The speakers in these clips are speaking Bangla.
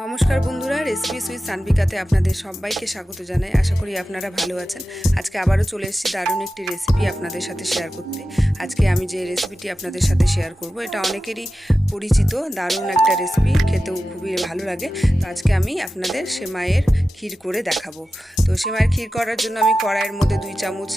নমস্কার বন্ধুরা রেসিপি সুইট সানবিকাতে আপনাদের সবাইকে স্বাগত জানাই। আশা করি আপনারা ভালো আছেন। আজকে আবারও চলে এসেছি দারুণ একটি রেসিপি আপনাদের সাথে শেয়ার করতে। আজকে আমি যে রেসিপিটি আপনাদের সাথে শেয়ার করব, এটা অনেকেরই পরিচিত, দারুণ একটা রেসিপি খেতেও খুবই ভালো লাগে। তো আজকে আমি আপনাদের সেমাইয়ের ক্ষীর করে দেখাবো। তো সেমাইয়ের ক্ষীর করার জন্য আমি কড়াইয়ের মধ্যে দুই চামচ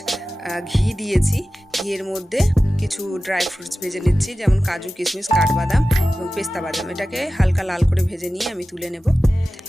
ঘি দিয়েছি। ঘিয়ের মধ্যে কিছু ড্রাই ফ্রুটস ভেজে নিচ্ছি, যেমন কাজু, কিশমিশ, কাঠবাদাম এবং পেস্তা বাদাম। এটাকে হালকা লাল করে ভেজে নিয়ে আমি তুলে নেব।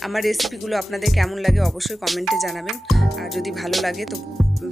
আমার রেসিপিগুলো আপনাদের কেমন লাগে অবশ্যই কমেন্টে জানাবেন। আর যদি ভালো লাগে তো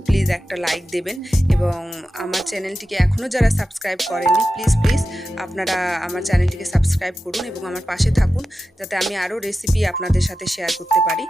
প্লিজ একটা লাইক দেবেন এবং আমার চ্যানেলটিকে এখনও যারা সাবস্ক্রাইব করেননি প্লিজ প্লিজ আপনারা আমার চ্যানেলটিকে সাবস্ক্রাইব করুন এবং আমার পাশে থাকুন, যাতে আমি আরও রেসিপি আপনাদের সাথে শেয়ার করতে পারি।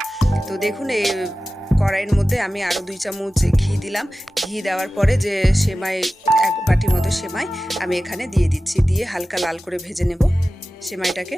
তো দেখুন এই কড়াইয়ের মধ্যে আমি আরও দুই চামচ ঘি দিলাম। ঘি দেওয়ার পরে যে সেমাই, এক বাটি মতো সেমাই আমি এখানে দিয়ে দিচ্ছি। দিয়ে হালকা লাল করে ভেজে নেব সেমাইটাকে।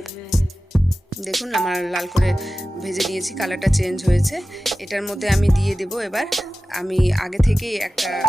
দেখুন, আমার লাল করে ভেজে নিয়েছি, কালারটা চেঞ্জ হয়েছে। এটার মধ্যে আমি দিয়ে দেব এবার। আমি আগে থেকেই একটা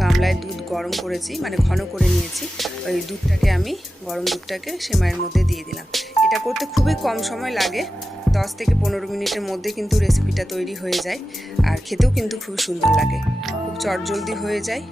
গামলায় দুধ গরম করেছি মানে ঘন করে নিয়েছি। ওই দুধটাকে আমি, গরম দুধটাকে সেমাইয়ের মধ্যে দিয়ে দিলাম। এটা করতে খুবই কম সময় লাগে। দশ থেকে পনেরো মিনিটের মধ্যে কিন্তু রেসিপিটা তৈরি হয়ে যায়। আর খেতেও কিন্তু খুব সুন্দর লাগে। খুব চটজলদি হয়ে যায়।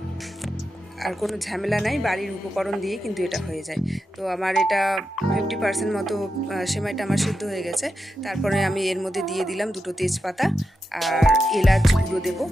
আর কোনো ঝামেলা নাই, বাড়ির উপকরণ দিয়ে কিন্তু এটা হয়ে যায়। তো আমার এটা ফিফটি পার্সেন্ট মতো সেমাইটা আমার সিদ্ধ হয়ে গেছে। তারপরে আমি এর মধ্যে দিয়ে দিলাম দুটো তেজপাতা আর এলাচ গুঁড়ো দেবো।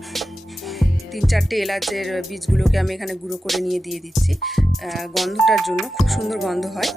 তিন চারটে এলাচের বীজগুলোকে আমি এখানে গুঁড়ো করে নিয়ে দিয়ে দিচ্ছি। গন্ধটার জন্য খুব সুন্দর গন্ধ হয়।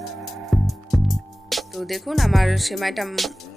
তো দেখুন, আমার সেমাইটা,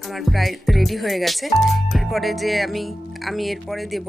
আমার প্রায় রেডি হয়ে গেছে। এরপরে যে আমি আমি এরপরে দেব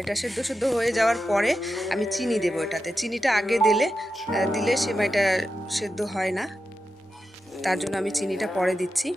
এটা সেদ্ধ সেদ্ধ হয়ে যাওয়ার পরে আমি চিনি দেব এটাতে। চিনিটা আগে দিলে দিলে সেমাইটা সেদ্ধ হয় না। তার জন্য আমি চিনিটা পরে দিচ্ছি।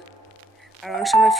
আর অনেক সময়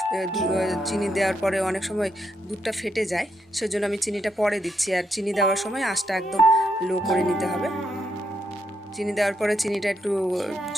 চিনি দেওয়ার পরে অনেক সময় দুধটা ফেটে যায়, সেজন্য আমি চিনিটা পরে দিচ্ছি। আর চিনি দেওয়ার সময় আঁচটা একদম লো করে নিতে হবে। চিনি দেওয়ার পরে চিনিটা একটু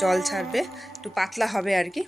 জল ছাড়বে, একটু পাতলা হবে আর কি।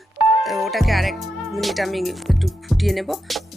ওটাকে আরেক মিনিট আমি একটু ফুটিয়ে নেব।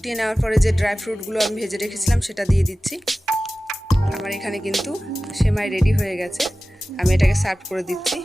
ফুটিয়ে নেওয়ার পরে যে ড্রাই ফ্রুটগুলো আমি ভেজে রেখেছিলাম, সেটা দিয়ে দিচ্ছি। আমার এখানে কিন্তু সেমাই রেডি হয়ে গেছে। আমি এটাকে সার্ভ করে দিচ্ছি।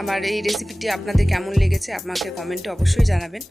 আমার এই রেসিপিটি আপনাদের কেমন লেগেছে, আমাকে কমেন্টে অবশ্যই জানাবেন।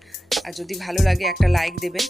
আর যদি ভালো লাগে, একটা লাইক দেবেন।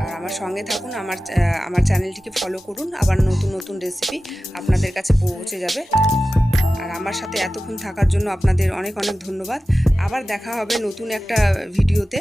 আর আমার সঙ্গে থাকুন, আমার আমার চ্যানেলটিকে ফলো করুন। আবার নতুন নতুন রেসিপি আপনাদের কাছে পৌঁছে যাবে। আর আমার সাথে এতক্ষণ থাকার জন্য আপনাদের অনেক অনেক ধন্যবাদ। আবার দেখা হবে নতুন একটা ভিডিওতে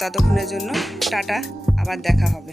ততক্ষণের জন্য টাটা আবার দেখা হবে।